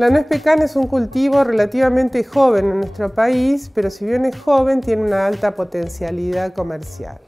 La nuez pecan es un cultivo relativamente joven en nuestro país, pero si bien es joven, tiene una alta potencialidad comercial.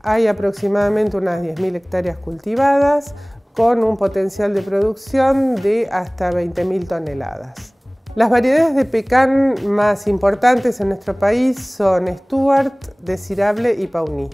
Hay aproximadamente unas 10.000 hectáreas cultivadas, con un potencial de producción de hasta 20.000 toneladas. Las variedades de pecan más importantes en nuestro país son Stuart, Desirable y Pauní.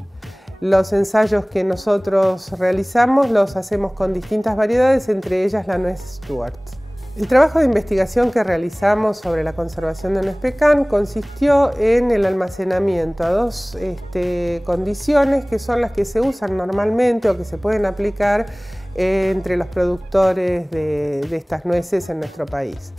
Los ensayos que nosotros realizamos los hacemos con distintas variedades, entre ellas la nuez Stuart. El trabajo de investigación que realizamos sobre la conservación de nuez pecan consistió en el almacenamiento a dos este, condiciones que son las que se usan normalmente o que se pueden aplicar entre los productores de, estas nueces en nuestro país.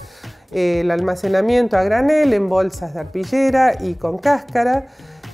El almacenamiento a granel en bolsas de arpillera y con cáscara,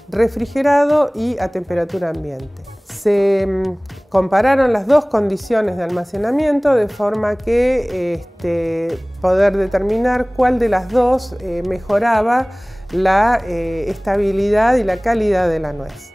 refrigerado y a temperatura ambiente. Mm, compararon las dos condiciones de almacenamiento de forma que este, poder determinar cuál de las dos eh, mejoraba la eh, estabilidad y la calidad de la nuez.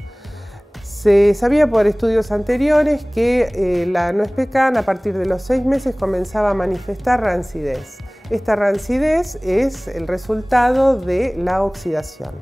Se sabía por estudios anteriores que eh, la nuez pecan a partir de los seis meses comenzaba a manifestar rancidez. Esta rancidez es el resultado de la oxidación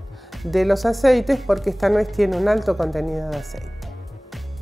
de los aceites porque esta nuez tiene un alto contenido de aceite.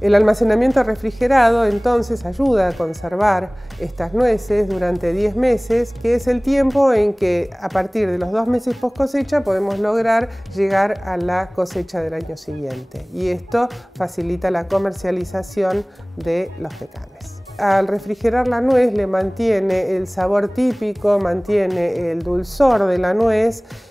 El almacenamiento refrigerado entonces ayuda a conservar estas nueces durante 10 meses, que es el tiempo en que a partir de los dos meses post cosecha podemos lograr llegar a la cosecha del año siguiente. Y esto facilita la comercialización de los pecanes. Al refrigerar la nuez le mantiene el sabor típico, mantiene el dulzor de la nuez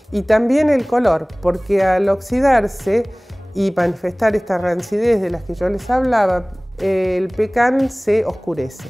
y también el color, porque al oxidarse y manifestar esta rancidez de las que yo les hablaba, el pecan se oscurece.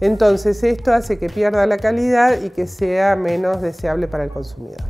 Entonces esto hace que pierda la calidad y que sea menos deseable para el consumidor.